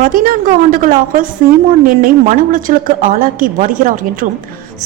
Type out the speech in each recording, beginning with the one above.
பதினான்கு ஆண்டுகளாக சீமான் என்னை மன உளைச்சலுக்கு ஆளாக்கி வருகிறார் என்றும்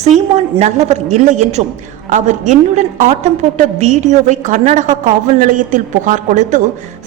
சீமான் நல்லவர் இல்லை என்றும் அவர் என்னுடன் ஆட்டம் போட்ட வீடியோவை கர்நாடகா காவல் நிலையத்தில் புகார் கொடுத்து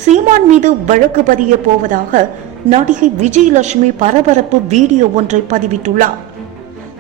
சீமான் மீது வழக்கு பதிய போவதாக நடிகை விஜயலட்சுமி பரபரப்பு வீடியோ ஒன்றை பதிவிட்டுள்ளார்.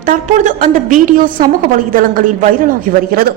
தற்பொழுது அந்த வீடியோ சமூக வலைதளங்களில் வைரலாகி வருகிறது.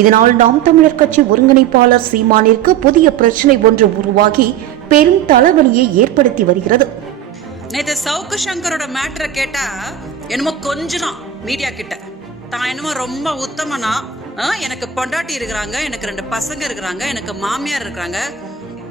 இதனால் நாம் தமிழர் கட்சி ஒருங்கிணைப்பாளர் சீமானிற்கு புதிய பிரச்சனை ஒன்று உருவாகி பெரும் தலைவலியை ஏற்படுத்தி வருகிறது. நேற்று சவுக்கு சங்கரோட மேட்ரை கேட்டா என்னமோ கொஞ்சம் மீடியா கிட்ட. தான் என்னமோ ரொம்ப உத்தமனா ஆ, எனக்கு பொண்டாட்டி இருக்கிறாங்க எனக்கு ரெண்டு பசங்க இருக்கிறாங்க எனக்கு மாமியார் இருக்கிறாங்க.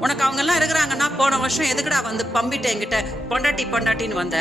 உனக்கு அவங்க எல்லாம் இருக்கிறாங்கன்னா போன வருஷம் எதுக்குடா வந்து பம்பிட்டு என்கிட்ட பொண்டாட்டி பொண்டாட்டின்னு வந்த?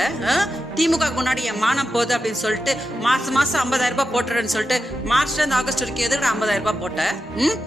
திமுக முன்னாடி என் மானம் போகுது அப்படின்னு சொல்லிட்டு மாசம் மாசம் ஐம்பதாயிரம் ரூபாய் போட்டுறேன்னு சொல்லிட்டு மார்ச்ல இருந்து ஆகஸ்ட் வரைக்கும் எதுக்குடா ஐம்பதாயிரம் ரூபாய் போட்ட? ம்?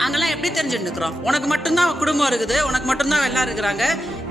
நாங்கெல்லாம் எப்படி தெரிஞ்சுருக்கிறோம் உனக்கு மட்டும்தான் குடும்பம் இருக்குது உனக்கு மட்டும்தான் எல்லாம் இருக்கிறாங்க.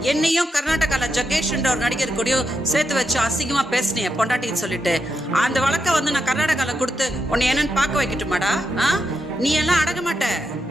என்னையும் கர்நாடகால ஜகேஷ்ன்ற ஒரு நடிகர் கூடயும் சேர்த்து வச்சு அசிங்கமா பேசினேன் பொண்டாட்டின்னு சொல்லிட்டு. அந்த வழக்கை வந்து நான் கர்நாடகால கொடுத்து உன்னை என்னன்னு பார்க்க வைக்கட்டுமாடா? ஆ? நீ எல்லாம் அடங்க மாட்ட.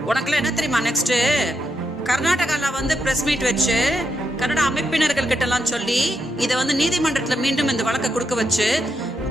உனக்குலாம் என்ன தெரியுமா நெக்ஸ்ட் கர்நாடகால வந்து பிரஸ் மீட் வச்சு கன்னட அமைப்பினர்கள் கிட்ட எல்லாம் சொல்லி இதை வந்து நீதிமன்றத்துல மீண்டும் இந்த வழக்கை கொடுக்க வச்சு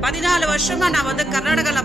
பதினாலு வருஷமா நான் வந்து கர்நாடகால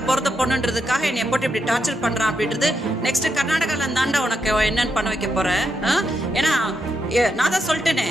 பிறந்த என்னை போட்டு இப்படி டார்ச்சர் பண்ணுறான் அப்படின்றது நெக்ஸ்ட் கர்நாடகாவில் இருந்தாண்டா உனக்கு என்னன்னு பண்ண வைக்க போகிறேன் ஏன்னா நான் தான் சொல்லிட்டேனே.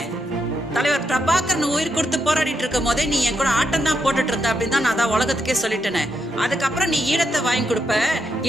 தலைவர் பிரபாகரன் உயிர் கொடுத்து போராடிட்டு இருக்கும் போதே நீ என் கூட ஆட்டம் தான் போட்டுட்டு இருந்த அப்படின்னு தான் நான் தான் உலகத்துக்கே சொல்லிட்டேனே. அதுக்கப்புறம் நீ ஈழத்தை வாங்கி கொடுப்ப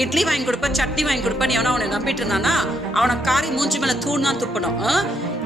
இட்லி வாங்கி கொடுப்ப சட்னி வாங்கி கொடுப்ப நீ எவனா அவனை நம்பிட்டு இருந்தானா? அவனை காரி மூஞ்சி மேல தூண் தான் துப்பணும்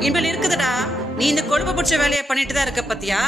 இனிமேல் இருக்குதுடா. நீ இந்த கொழுப்பு பிடிச்ச வேலையை பண்ணிட்டு தான் இருக்க பத்தியா?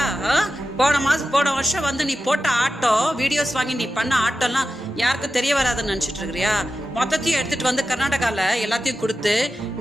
போன மாசம் போன வருஷம் வந்து நீ போட்ட ஆட்டோ வீடியோஸ் வாங்கி நீ பண்ண ஆட்டோலாம் யாருக்கும் தெரிய வராதுன்னு நினச்சிட்டு இருக்கிறியா? மொத்தத்தையும் எடுத்துட்டு வந்து கர்நாடகாவில் எல்லாத்தையும் கொடுத்து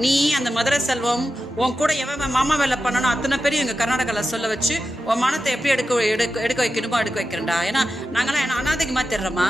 நீ அந்த மதுரை செல்வம் உன் கூட எவன் மாமா வேலை பண்ணணும் அத்தனை பேரும் எங்கள் கர்நாடகாவில் சொல்ல வச்சு உன் மனத்தை எப்படி எடுக்க எடுக்க எடுக்க வைக்கணுமோ எடுக்க வைக்கிறேன்டா. ஏன்னா நாங்களாம் என்ன அனாதைக்குமா தெரிறோமா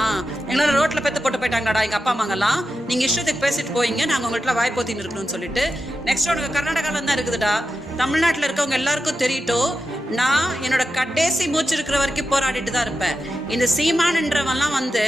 எங்களால் ரோட்டில் பெத்து போட்டு போயிட்டாங்கடா எங்கள் அப்பா அம்மாங்கெல்லாம். நீங்கள் இஷ்டத்துக்கு பேசிட்டு போயிங்க நாங்கள் உங்கள்கிட்ட வாய் போத்தின்னு இருக்கணும்னு சொல்லிட்டு. நெக்ஸ்ட் உனக்கு கர்நாடகாவில் தான் இருக்குதுடா. தமிழ்நாட்டில் இருக்கவங்க எல்லாருக்கும் தெரியட்டும் நான் என்னோட கடைசி மூச்சு இருக்கிற வரைக்கும் போராடிட்டு தான் இருப்பேன். இந்த சீமான்ன்றவன்லாம் வந்து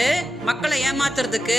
மக்களை ஏமாத்துறதுக்கு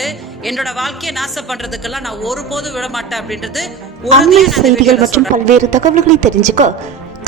என்னோட வாழ்க்கையை நாசம் பண்றதுக்கெல்லாம் நான் ஒருபோதும் விட மாட்டேன் அப்படின்றது அண்மை உறுதியா நான் இந்த செய்திகள் மற்றும். பல்வேறு தகவல்களை தெரிஞ்சுக்க.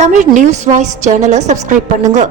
தமிழ் நியூஸ் வாய்ஸ் சேனலை சப்ஸ்கிரைப் பண்ணுங்க.